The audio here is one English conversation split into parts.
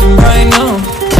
nothing right now.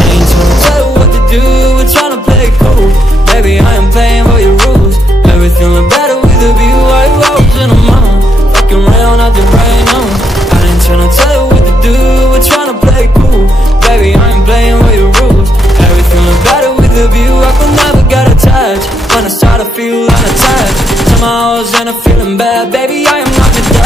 Ain't tryna tell you what to do We're tryna play it cool. Baby, I am playing by your rules. Everything look better with a view White walls in the mouth Fucking around, nothing right now. I ain't tryna tell you what to do We're tryna play it cool. Baby, I am playing by your rules. Everything look better with a view I could never get attached When I start to feel unattached. Somehow I was in a feeling bad. Baby, I am not your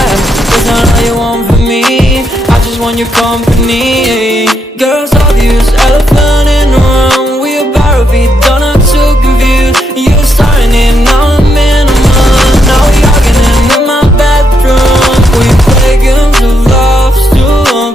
Want your company Girls obvious, elephant in the room. We about to be done, I'm too confused You're starting it, now I'm in a mood Now we arguing in my bedroom. We play games of love to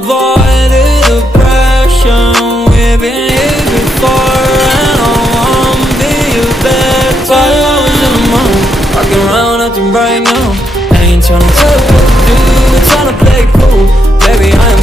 avoid the depression. We've been here before and I won't be bed While I was in the mood, walking around acting right now. I ain't tryna tell you what to do, we're tryna play cool. Baby, I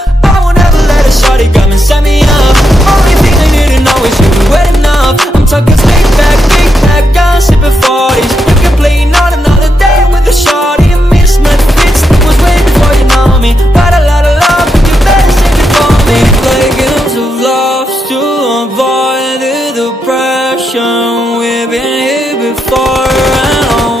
We've been here before. And